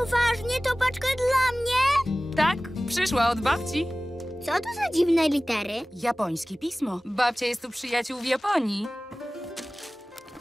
Poważnie, to paczka dla mnie? Tak, przyszła od babci. Co to za dziwne litery? Japońskie pismo. Babcia jest u przyjaciół w Japonii.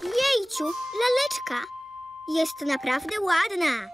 Jejciu, laleczka. Jest naprawdę ładna.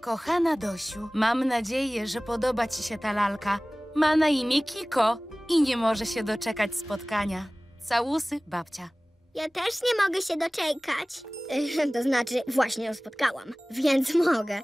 Kochana Dosiu, mam nadzieję, że podoba ci się ta lalka. Ma na imię Kiko i nie może się doczekać spotkania. Całusy, babcia. Ja też nie mogę się doczekać. To znaczy, właśnie ją spotkałam, więc mogę.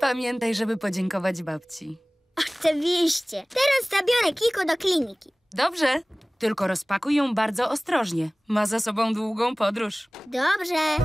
Pamiętaj, żeby podziękować babci. Oczywiście. Teraz zabiorę Kiko do kliniki. Dobrze, tylko rozpakuj ją bardzo ostrożnie. Ma za sobą długą podróż. Dobrze.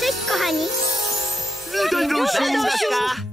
Cześć, kochani. Witaj, Dosiu!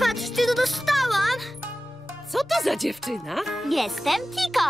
Patrzcie, co dostałam. Co to za dziewczyna? Jestem Kiko.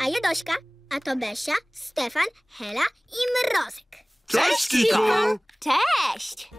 A ja Dośka, a to Besia, Stefan, Hela i Mrozek. Cześć, Kiko! Cześć!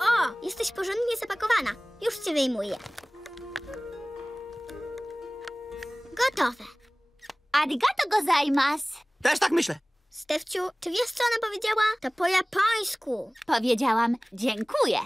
O, jesteś porządnie zapakowana. Już cię wyjmuję. Gotowe. Arigato gozaimasu. Też tak myślę. Stefciu, czy wiesz, co ona powiedziała? To po japońsku. Powiedziałam dziękuję.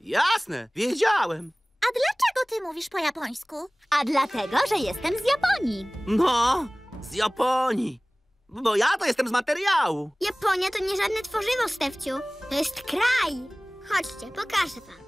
Jasne, wiedziałem. A dlaczego ty mówisz po japońsku? A dlatego, że jestem z Japonii. No, z Japonii. Bo ja to jestem z materiału. Japonia to nie żadne tworzywo, Stefciu. To jest kraj. Chodźcie, pokażę wam.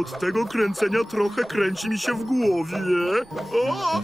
Od tego kręcenia trochę kręci mi się w głowie. O!